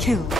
Courier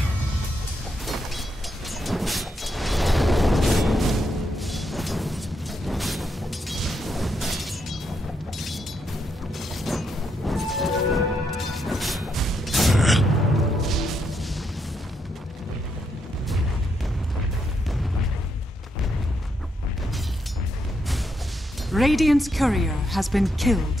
Radiant's courier has been killed.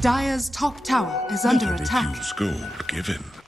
Dire's top tower is under attack. Gold given.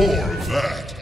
More of that.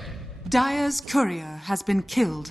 Dire's courier has been killed.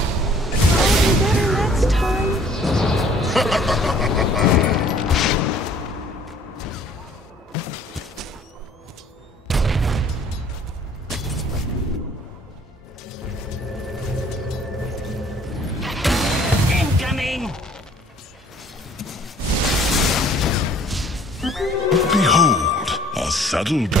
A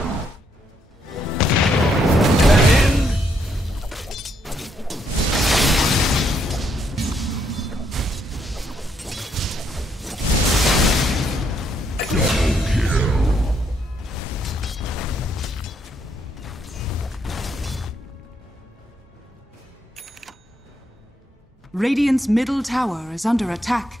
Radiant's middle tower is under attack.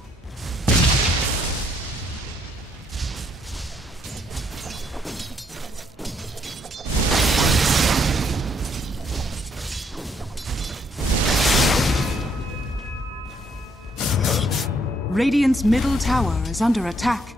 Radiant's middle tower is under attack.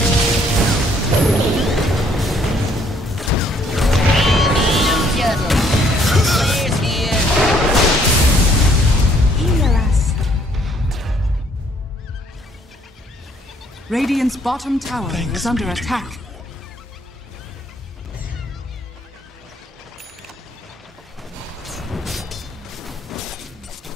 Radiant's bottom tower Thanks is under attack.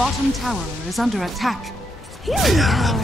bottom tower is under attack. Yeah.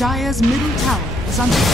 Dire's middle tower is under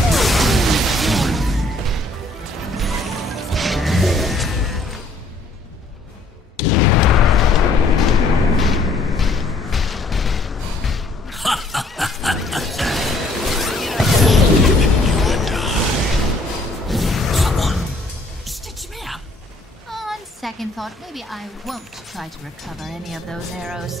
second thought, maybe I won't try to recover any of those arrows.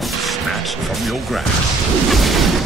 Snatched from your grasp.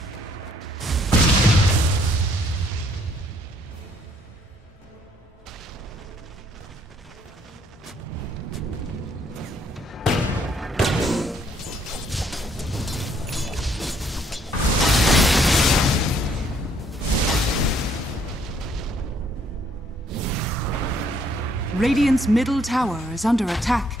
Middle tower is under attack.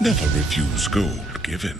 Never refuse gold given.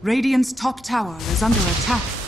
Radiant's top tower is under attack.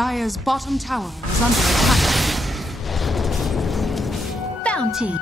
Dire's bottom tower is under attack. Bounty.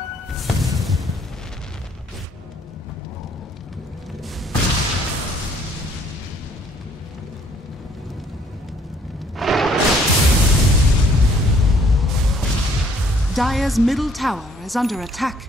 Dire's middle tower is under attack.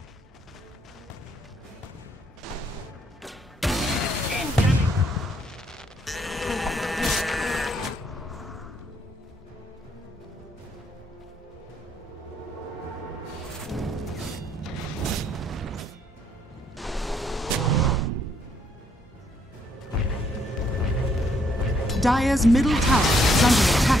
Dire's middle tower is under attack.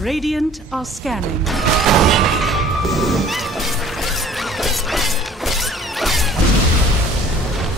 Radiant are scanning.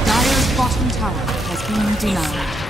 Dire's bottom tower has been denied.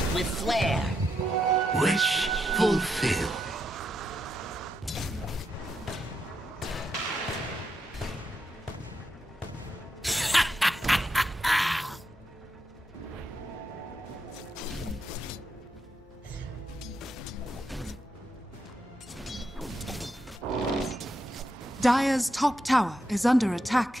Is under attack.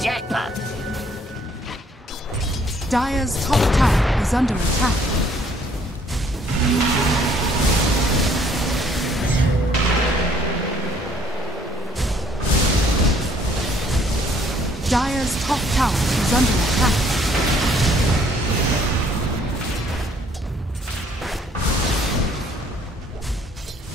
Jackpot. Dire's top tower is under attack. Dire's top tower is under attack.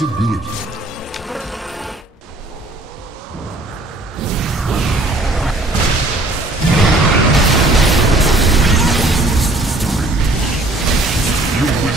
Invisibility.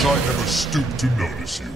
I never stooped to notice you.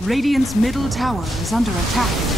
Radiant's middle tower is under attack.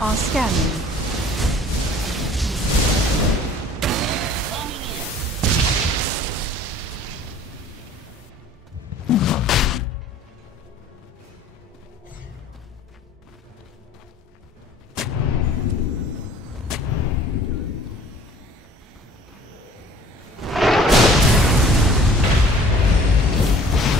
Are scanning.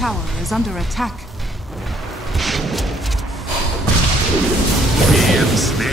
Tower is under attack.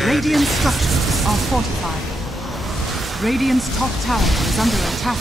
Radiant structures are fortified. Radiant's top tower is under attack.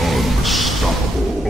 Unstoppable.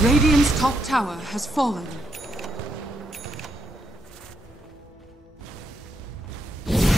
Radiant's top tower has fallen.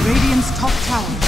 Radiant's top tower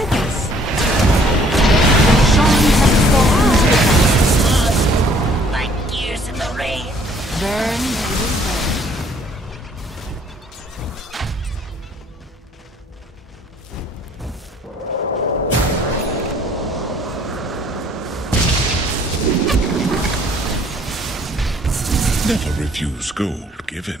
gold given.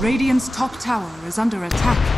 Radiant's top tower is under attack.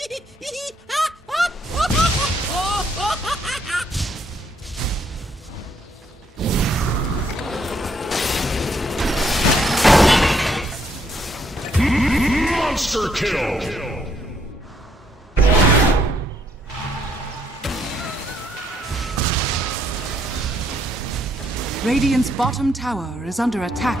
Bottom tower is under attack.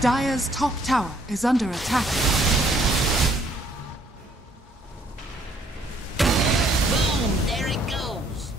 Dire's top tower is under attack. Boom, there it goes.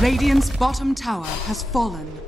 Radiant's bottom tower has fallen.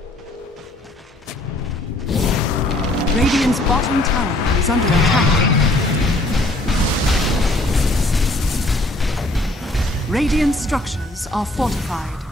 Radiant's bottom tower is under attack. Radiant structures are fortified.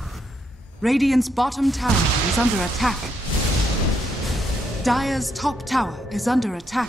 Radiant's bottom tower is under attack. Dire's top tower is under attack.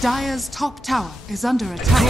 Dire's top tower is under attack.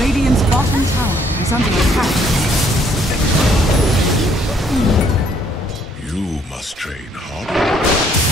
Radiant's bottom tower is under attack. You must train harder.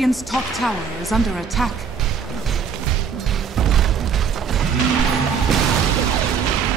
Radiant's top tower is under attack.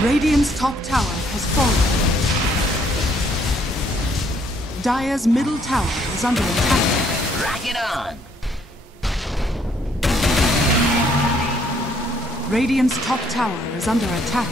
Radiant's top tower has fallen. Dire's middle tower is under attack. Rack it on. Radiant's top tower is under attack.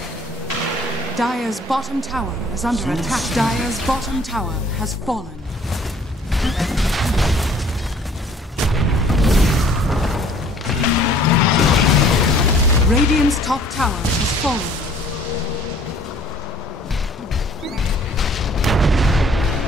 Dire's bottom tower is under attack. Dire's bottom tower has fallen. Radiant's top tower has fallen.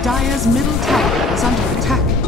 Dire's middle tower is under attack.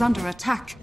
Under attack.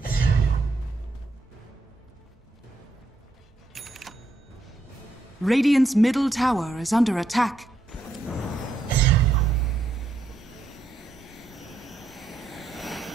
Radiant's middle tower is under attack.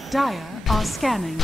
Dire are scanning.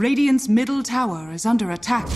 Radiant's middle tower is under attack.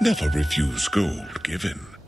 Never refuse gold given.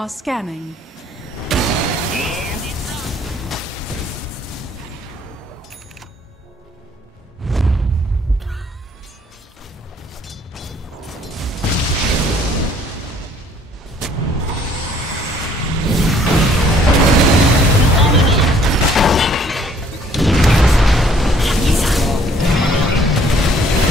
are scanning.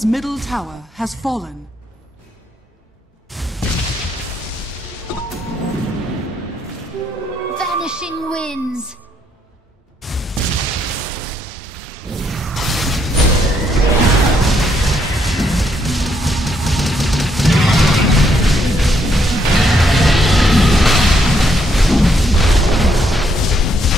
Middle tower has fallen. Vanishing winds!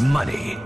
money.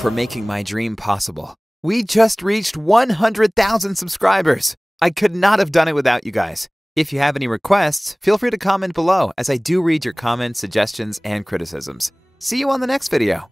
for making my dream possible. We just reached 100,000 subscribers. I could not have done it without you guys. If you have any requests, feel free to comment below as I do read your comments, suggestions, and criticisms. See you on the next video.